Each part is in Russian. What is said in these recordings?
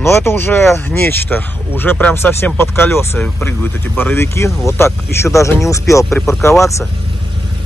Но это уже нечто. Уже прям совсем под колеса прыгают эти боровики. Вот так. Еще даже не успел припарковаться.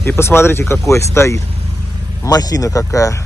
И посмотрите, какой стоит. Махина какая.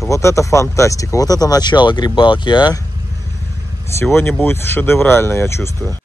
Вот это фантастика. Вот это начало грибалки, а. Сегодня будет шедеврально, я чувствую.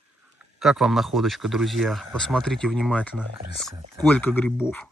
Как вам находочка, друзья? Посмотрите внимательно. Красота. Сколько грибов.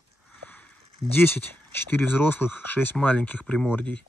10, 4 взрослых, 6 маленьких примордий.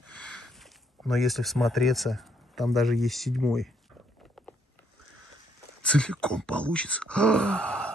Но если всмотреться, там даже есть седьмой. Целиком получится.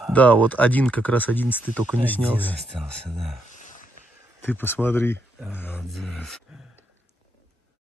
Да, вот один как раз одиннадцатый только не Один снялся. остался, да. Ты посмотри. Обалдеть.